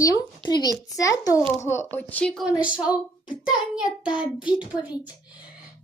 Всім привіт! Це довгоочікуване шоу Питання та відповідь.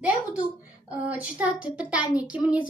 Де я буду е, читати питання, які мені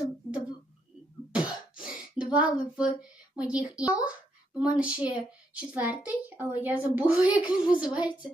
давали в моїх імейлах. У мене ще є четвертий, але я забула, як він називається.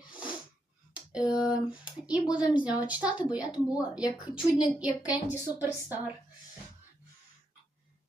Е, і будемо з нього читати, бо я там була як не як Кенді Суперстар.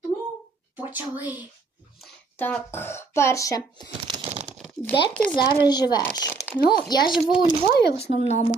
Тому почали. Так, перше. Де ти зараз живеш? Ну, я живу у Львові в основному,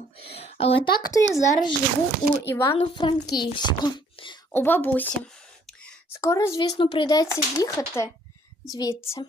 але так то я зараз живу у Івано-Франківську, у бабусі. Скоро, звісно, прийдеться їхати звідси.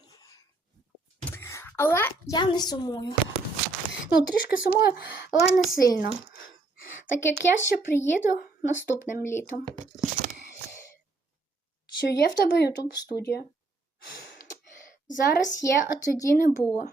Але я не сумую. Ну, трішки сумую, але не сильно. Так як я ще приїду наступним літом. Чи є в тебе Ютуб студія? Зараз є, а тоді не було.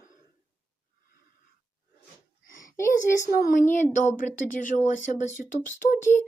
І, звісно, мені добре тоді жилося без YouTube студії.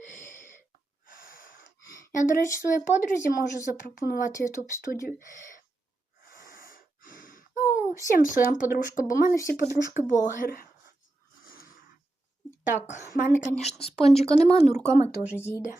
Я, до речі, своїй подрузі можу запропонувати YouTube студію. Ну, всім своїм подружкам, бо в мене всі подружки блогери. Так, в мене, звісно, спонжика нема, але руками теж зійде.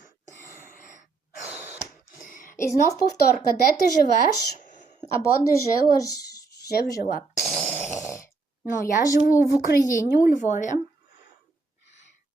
І знов повторка, де ти живеш? Або де жила, жив, жила. Ну, я живу в Україні, у Львові.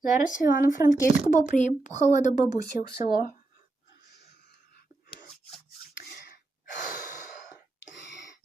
Зараз в Івано-Франківську, бо приїхала до бабусі у село.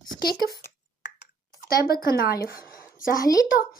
Скільки в в тебе каналів? Взагалі-то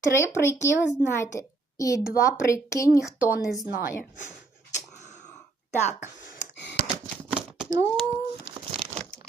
три, про які ви знаєте, і два, про які ніхто не знає. Так.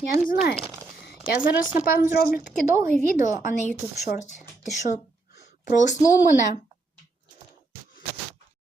Я не знаю. Я зараз, напевно, зроблю таке довге відео, а не YouTube Shorts. Ти що, проснув мене?